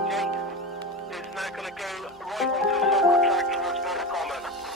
okay, is now going to go right onto the circle track towards North Common.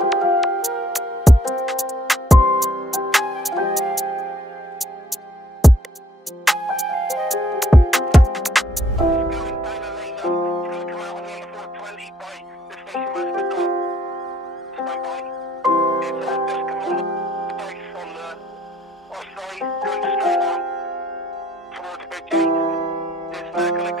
back like